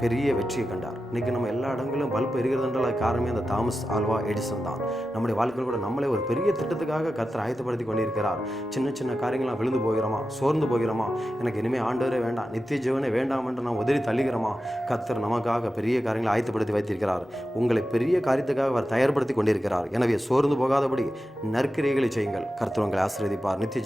பெரிய வெற்றியை கண்டார். இன்றைக்கி நம்ம எல்லா இடங்களிலும் பல்ப் எரிகிறது என்றால் காரணமே அந்த தாமஸ் ஆல்வா எடிசன் தான். நம்முடைய வாழ்க்கையில் கூட நம்மளே ஒரு பெரிய திட்டத்துக்காக கத்தர் ஆயத்தப்படுத்தி கொண்டிருக்கிறார். சின்ன சின்ன காரியங்களாம் விழுந்து போகிறோமா? சோர்ந்து போகிறோமா? எனக்கு இனிமேல் ஆண்டவரே வேண்டாம். நித்திய ஜீவனே வேண்டாம் என்று நான் உதறி தள்ளுகிறோமா? கத்தர் நமக்காக பெரிய காரியங்களை ஆயத்தப்படுத்தி வைத்திருக்கிறார். உங்களை பெரிய காரியத்துக்காக அவர் தயார்படுத்தி கொண்டிருக்கிறார். எனவே சோர்ந்து போகாதபடி நற்கிரியைகளை செய்யுங்கள். கர்த்தர் உங்களை ஆசீர்வதிப்பார். நித்திய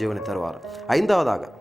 ஜீவனை தருவார். ஐந்தாவதாக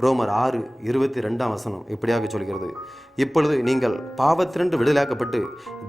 ரோமர் ஆறு இருபத்தி ரெண்டாம் வசனம் இப்படியாக சொல்கிறது. இப்பொழுது நீங்கள் பாவத்திரண்டு விடுதலாக்கப்பட்டு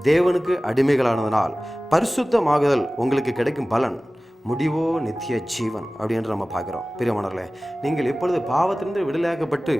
தேவனுக்கு அடிமைகளானதனால் பரிசுத்தமாகுதல் உங்களுக்கு கிடைக்கும் பலன். முடிவோ நித்திய ஜீவன் அப்படின்னு நம்ம பார்க்குறோம். பிரியமணர்களே நீங்கள் இப்பொழுது பாவத்திலிருந்து விடுதலையாக்கப்பட்டு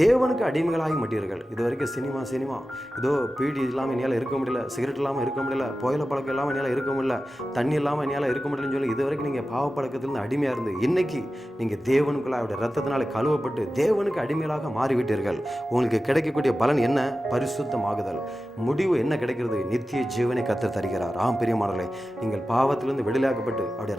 தேவனுக்கு அடிமைகளாகி மாட்டீர்கள் இது வரைக்கும் சினிமா சினிமா. இதோ பீடி இல்லாமல் என்னால் இருக்க முடியல சிகரெட் இல்லாமல் இருக்க முடியல புயல பழக்கம் இல்லாமல் என்னால் இருக்க முடியல தண்ணி இல்லாமல் என்னால் இருக்க முடியலன்னு சொல்லி இது வரைக்கும் நீங்கள் பாவ பழக்கத்திலிருந்து அடிமையாக இருந்து இன்னைக்கு நீங்கள் தேவனுக்குள்ள அவருடைய ரத்தத்தினால் கழுவப்பட்டு தேவனுக்கு அடிமைகளாக மாறிவிட்டீர்கள். உங்களுக்கு கிடைக்கக்கூடிய பலன் என்ன? பரிசுத்தமாகுதல். முடிவு என்ன கிடைக்கிறது? நித்திய ஜீவனை கத்து தருகிறார். ஆம் பிரியமானவர்களே நீங்கள் பாவத்திலிருந்து விடுதலையாக்கப்பட்டு அவருடைய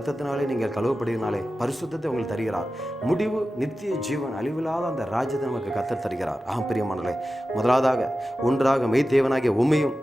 ரத்தத்தினாலே நீங்கள் கழுவப்படுகிறனாலே பரிசுத்தத்தை உங்களுக்கு தருகிறார். முடிவு நித்திய ஜீவன் அழிவில்லாத அந்த ராஜ்யத்தை நமக்கு கத்தர் தருகிறார். ஆம் பிரியமானவர்களே முதலாவதாக ஒன்றாக மெய்தேவனாகிய உண்மையும்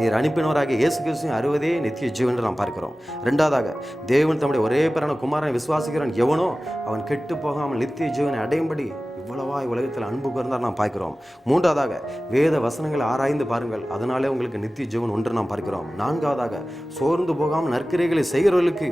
நீர் அனுப்பினவராக இயேசு கிறிஸ்துவின் அறுவதே நித்திய ஜீவன் நாம் பார்க்கிறோம். ரெண்டாவதாக தேவன் தம்முடைய ஒரே பிறன குமாரனை விசுவாசிக்கிறவன் எவனோ அவன் கெட்டு போகாமல் நித்திய ஜீவனை அடையும்படி இவ்வளவா உலகத்தில் அன்பு கூர்ந்தார் நாம் பார்க்கிறோம். மூன்றாவதாக வேத வசனங்களை ஆராய்ந்து பாருங்கள். அதனாலே உங்களுக்கு நித்திய ஜீவன் ஒன்று நாம் பார்க்கிறோம். நான்காவதாக சோர்ந்து போகாமல் நற்கிரைகளை செய்கிறவர்களுக்கு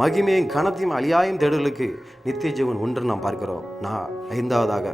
மகிமையும் கனத்தையும் அழியாயும் தேடுகளுக்கு நித்திய ஜீவன் ஒன்று நாம் பார்க்கிறோம். நான் ஐந்தாவதாக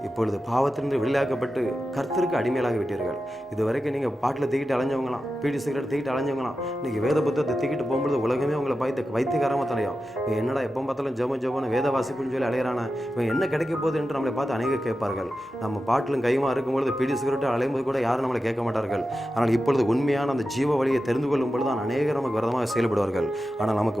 இப்பொழுது பாவத்திலிருந்து விடுதலையாக்கப்பட்டு கர்த்தருக்கு அடிமையிலாக விட்டீர்கள். இது வரைக்கும் நீங்கள் பாட்டில் தூக்கிட்டு அலைஞ்சவங்களாம் பீடி சிகரெட் தூக்கிட்டு அலைஞ்சவங்களாம் இன்றைக்கி வேத புத்தகத்தை தூக்கிட்டு போகும்போது உலகமே உங்களை பயத்து வைத்தியகாரமாக தலையும் இவன் என்னடா எப்போ பார்த்தாலும் ஜெபம் ஜெபம்னு வேத வாசிப்புன்னு சொல்லி அலையிறானா? இவன் என்ன கிடைக்க போகுது என்று நம்மளை பார்த்து அநேக கேட்பார்கள். நம்ம பாட்டிலும் கையுமா இருக்கும்பொழுது பீடி சிகரெட்டு அலையும்போது கூட யாரும் நம்மளை கேட்க மாட்டார்கள். ஆனால் இப்பொழுது உண்மையான அந்த ஜீவ வழியை தெரிந்து கொள்ளும் பொழுது தான் அநேகர் நமக்கு விரதமாக செயல்படுவார்கள். ஆனால் நமக்கு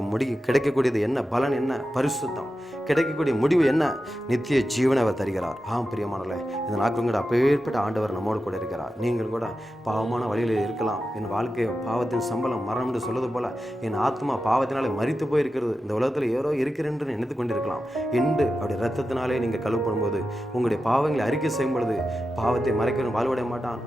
முடி கிடைக்கக்கூடியது என்ன? பலன் என்ன? பரிசுத்தம். கிடைக்கக்கூடிய முடிவு என்ன? நித்திய ஜீவனை அவர் தருகிறார். ஆம். பிரியமானலே இந்த நாட்கள் கூட அப்பேற்பட்ட ஆண்டவர் நம்மோடு கூட இருக்கிறார். நீங்கள் கூட பாவமான வழியில் இருக்கலாம். என் வாழ்க்கை பாவத்தின் சம்பளம் மரணம் என்று சொல்வது போல என் ஆத்மா பாவத்தினாலே மறித்து போயிருக்கிறது. இந்த உலகத்தில் ஏதோ இருக்கிறேன் நினைத்து கொண்டிருக்கலாம். இன்று அப்படி ரத்தத்தினாலே நீங்கள் கழுவப்படும் போது உங்களுடைய பாவங்களை அறிக்கை செய்யும் பொழுது பாவத்தை மறைக்கணும் வாழ்வடைய மாட்டான்.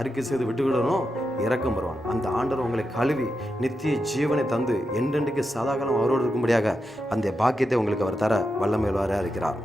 அறிக்கை செய்து விட்டுவிடணும் இறக்கம் வருவான். அந்த ஆண்டவர் உங்களை கழுவி நித்திய ஜீவனை தந்து என்றென்றைக்கு சதாகாலம் அவரோடு இருக்கும்படியாக அந்த பாக்கியத்தை உங்களுக்கு அவர் தர வல்லமையுள்ளவராக இருக்கிறார்.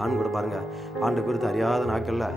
நான் கூட பாருங்க. ஆண்டு குறித்து அறியாத நாட்களில்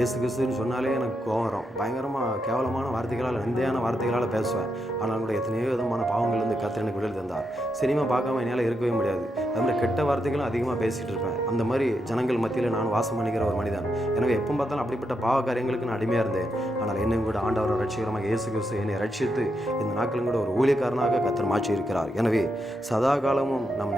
ஏசு கிறிஸ்துன்னு சொன்னாலே எனக்கு கோவம் வரும். பயங்கரமாக கேவலமான வார்த்தைகளால் நிந்தையான வார்த்தைகளால் பேசுவேன். ஆனால் என்னுடைய எத்தனையோ விதமான பாவங்கள்லேருந்து கத்திர எனக்கு விடுதலை தந்தார். சினிமா பார்க்காம என்னால் இருக்கவே முடியாது. அது மாதிரி கெட்ட வார்த்தைகளும் அதிகமாக பேசிகிட்டு இருப்பேன். அந்த மாதிரி ஜனங்கள் மத்தியில் நான் வாசம் பண்ணிக்கிற ஒரு மனிதன். எனவே எப்போ பார்த்தாலும் அப்படிப்பட்ட பாவ காரியங்களுக்கு நான் அடிமையாக இருந்தேன். ஆனால் என்னையும் கூட ஆண்டவர் ரட்சிகரமாக இயேசு கிறிஸ்து என்னை ரட்சித்து இந்த நாட்களும் கூட ஒரு ஊழியக்காரனாக கத்தர் மாற்றி இருக்கிறார் எனவே சதா காலமும் நாம்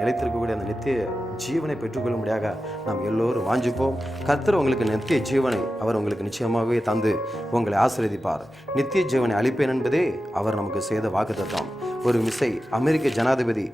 நிலைத்திருக்கக்கூடிய அந்த நித்திய ஜீவனை பெற்றுக்கொள்ளும்படியாக நாம் எல்லோரும் வாஞ்சிப்போம். கர்த்தர் உங்களுக்கு நித்திய ஜீவனை அவர் உங்களுக்கு நிச்சயமாகவே தந்து உங்களை ஆசிரியப்பார் நித்திய ஜீவனை அளிப்பேன் என்பதே அவர் நமக்கு செய்த வாக்குத்தம் ஒரு மிசை அமெரிக்க ஜனாதிபதி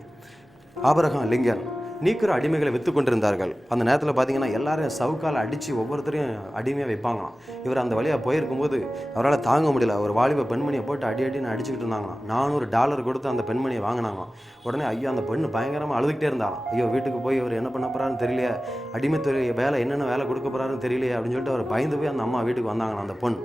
ஆபரகாம் லிங்கன் நீக்கிற அடிமைகளை விற்று கொண்டிருந்தார்கள். அந்த நேரத்தில் பார்த்தீங்கன்னா எல்லாரும் சவுக்கால் அடித்து ஒவ்வொருத்தரையும் அடிமையாக வைப்பாங்களாம். இவர் அந்த வழியாக போயிருக்கும்போது அவரால் தாங்க முடியல. ஒரு வாலிப பெண்மணியை போட்டு அடி அடின்னு அடிச்சுக்கிட்டு இருந்தாங்களாம். நானூறு டாலர் கொடுத்து அந்த பெண்மணியை வாங்கினாங்களாம். உடனே ஐயோ அந்த பெண்ணு பயங்கரமாக அழுதுகிட்டே இருந்தாலும் ஐயோ வீட்டுக்கு போய் இவர் என்ன பண்ண போகிறாருன்னு தெரியலையே. அடிமைத்துறை வேலை என்னென்ன வேலை கொடுக்க போகிறாருன்னு தெரியலையே அப்படின்னு சொல்லிட்டு அவர் பயந்து போய் அந்த அம்மா வீட்டுக்கு வந்தாங்களாம் அந்த பொண்ணு.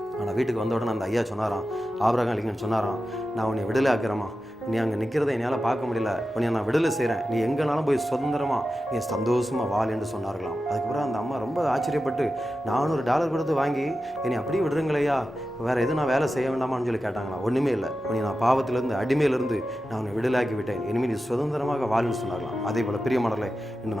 ஆனால் வீட்டுக்கு வந்த உடனே அந்த ஐயா சொன்னாராம் ஆபரகம் லிங்கன் சொன்னாராம் நான் உன்னை விடுதலை ஆக்கிறேம்மா நீ அங்கே நிற்கிறத என்னால் பார்க்க முடியல. உன்னை நான் விடுதலை செய்கிறேன் நீ எங்கேனாலும் போய் சுதந்திரமாக நீ சந்தோஷமாக வாழ் என்று சொன்னார்களாம். அதுக்கப்புறம் அந்த அம்மா ரொம்ப ஆச்சரியப்பட்டு நானூறு டாலர் கொடுத்து வாங்கி என்னை அப்படியே விடுறீங்களையா? வேறு எதுவும் நான் வேலை செய்ய வேண்டாமான்னு சொல்லி கேட்டாங்களா ஒன்றுமே இல்லை. உன்னை நான் பாவத்திலேருந்து அடிமையிலேருந்து நான் உன்னை விடுதலாக்கி விட்டேன். இனிமேல் நீ சுதந்திரமாக வாழ்னு சொன்னார்களாம். அதே போல் மடலை இன்னும்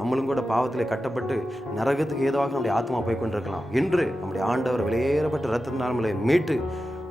நம்மளும் கூட பாவத்திலே கட்டப்பட்டு நரகத்துக்கு ஏதுவாக நம்முடைய ஆத்மா போய் கொண்டிருக்கலாம். இன்று நம்முடைய ஆண்டவர் வெளியேறப்பட்ட ரத்தத்தினால் நம்மளை மீட்டு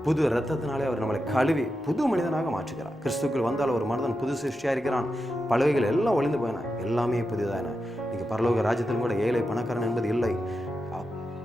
புது ரத்தத்தினாலே அவர் நம்மளை கழுவி புது மனிதனாக மாற்றுகிறார். கிறிஸ்துக்கள் வந்தால் ஒரு மனிதன் புது சிருஷ்டியாக இருக்கிறான். பலவைகள் எல்லாம் ஒளிந்து போயின. எல்லாமே புதிதான இன்றைக்கி பரலோக ராஜ்யத்திலும் கூட ஏழை பணக்காரன் என்பது இல்லை.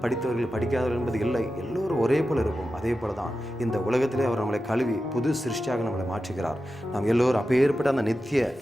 படித்தவர்கள் படிக்காதவர்கள் என்பது இல்லை. எல்லோரும் ஒரே போல இருக்கும். அதே போல தான் இந்த உலகத்திலே அவர் நம்மளை கழுவி புது சிருஷ்டியாக நம்மளை மாற்றுகிறார். நாம் எல்லோரும் அப்பேற்பட்ட அந்த நித்திய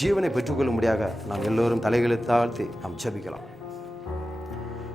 ஜீவனை பெற்றுக்கொள்ளும்படியாக நாம் எல்லோரும் தலைகளை தாழ்த்தி நாம் ஜபிக்கலாம்.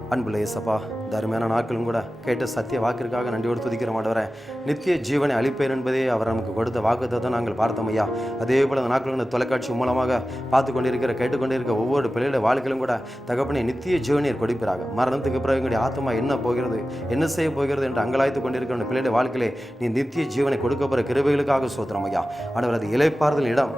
அன்புள்ள இயேசப்பா இந்த அருமையான நாட்களும் கூட கேட்ட சத்திய வாக்கிற்காக நன்றியோடு துதிக்கிற மாட்டவரை நித்திய ஜீவனை அளிப்பேன் என்பதே அவர் நமக்கு கொடுத்த வாக்குத்தத்தை நாங்கள் பார்த்தோம் ஐயா. அதே போல அந்த நாட்களும் இந்த தொலைக்காட்சி மூலமாக பார்த்து கொண்டிருக்கிற கேட்டுக்கொண்டிருக்க ஒவ்வொரு பிள்ளையோட வாழ்க்கையிலும் கூட தகப்பனை நித்திய ஜீவனியர் கொடுப்பிறாங்க மரணத்துக்கு பிறகு எங்களுடைய ஆத்மா என்ன போகிறது என்ன செய்ய போகிறது என்று அங்கலாய்த்து கொண்டிருக்கிற அந்த பிள்ளையோட வாழ்க்கையிலே நீ நித்திய ஜீவனை கொடுக்க போகிற கிருபைகளுக்காக சோத்திரம் ஐயா. ஆண்டவர் அது இலைப்பாறுதல் இடம்.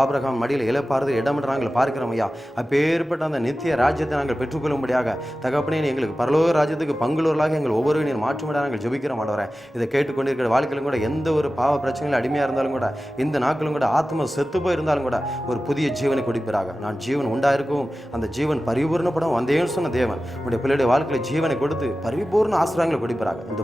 ஆபிரகாம் மடியில் இலைப்பாறுதல் இடம் என்று நாங்கள் பார்க்கிறோம் ஐயா. அப்பேற்பட்ட அந்த நித்திய ராஜ்யத்தை நாங்கள் பெற்றுக்கொள்ளும்படியாக தகப்பனே எங்களுக்கு பரலோக ராஜ்யத்துக்கு பங்குள்ளவர்களாக எங்கள் ஒவ்வொரு நீர் மாற்றுமிட நாங்கள் ஜெபிக்கிறோம் ஆண்டவரே. இதை கேட்டுக்கொண்டிருக்கிற வாழ்க்கையிலும் கூட எந்த ஒரு பாவ பிரச்சனைகள் அடிமையாக இருந்தாலும் கூட இந்த நாட்களும் கூட ஆத்ம செத்து போய் இருந்தாலும் கூட ஒரு புதிய ஜீவனை கொடுப்பீராக. நான் ஜீவன் உண்டாயிருக்கும். அந்த ஜீவன் பரிபூர்ணப்படும். வந்தேன்னு சொன்ன தேவன் உடைய பிள்ளையுடைய வாழ்க்கையில் ஜீவனை கொடுத்து பரிபூர்ண ஆசீர்வாதங்களை கொடுப்பீராக. இந்த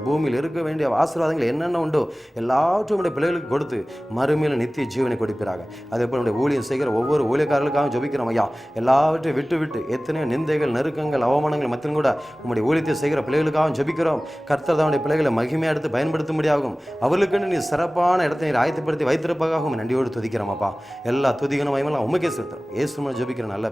பூமியில் இருக்க வேண்டிய ஆசீர்வாதங்கள் என்னென்ன உண்டோ எல்லாவற்றையும் உடைய பிள்ளைகளுக்கு கொடுத்து மறுமையில் நித்திய ஜீவனை கொடுப்பீராக. அதே போல் உடைய ஊழியம் செய்கிற ஒவ்வொரு ஊழியக்காரர்களுக்காகவும் ஜபிக்கிறோம் ஐயா. எல்லாவற்றையும் விட்டு விட்டு எத்தனையோ நிந்தைகள் நெருக்கங்கள் அவமானங்கள் மத்தியும் கூட உங்களுடைய ஊழியத்தை செய்கிற பிள்ளைகளுக்காகவும் ஜபிக்கிறோம். கர்த்தர் தன்னுடைய பிள்ளைகளை மகிமையாக எடுத்து பயன்படுத்தும்படியாகும் அவர்களுக்குன்னு நீ சிறப்பான இடத்தை நீர் ஆயத்தப்படுத்தி வைத்திருப்பதாகவும் நன்றியோடு துதிக்கிறோம் அப்பா. எல்லா துதிகன எல்லாம் உமக்கே செலுத்துறோம். ஏசுமனை ஜெபிக்கிற நல்ல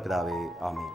பிதாவே ஆமென்.